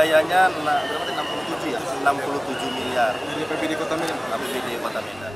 Biayanya na- berapa tadi? 67 ya? 67 miliar Dari APBD Kota Medan. APBD Kota Medan.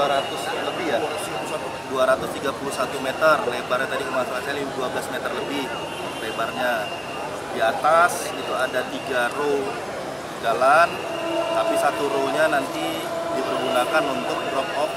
Dua ratus lebih ya? 231 meter. Lebarnya tadi kemarin saya 12 meter lebih. Lebarnya di atas itu ada tiga row jalan tapi satu row-nya nanti dipergunakan untuk drop off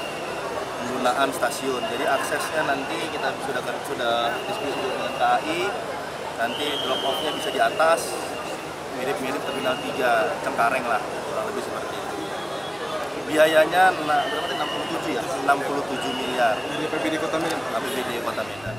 penggunaan stasiun. Jadi aksesnya nanti kita sudah sudah diskusi dengan KAI nanti drop off-nya bisa di atas mirip-mirip terminal 3 Cengkareng lah kurang lebih seperti biayanya na- berapa tadi? 67 ya 67 miliar Dari APBD Kota Medan. APBD Kota Medan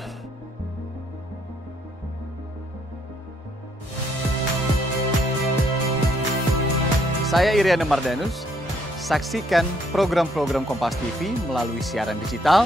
Saya Iriana Mardanus. Saksikan program-program Kompas TV melalui siaran digital,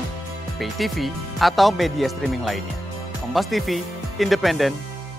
pay TV, atau media streaming lainnya. Kompas TV, independen,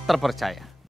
terpercaya.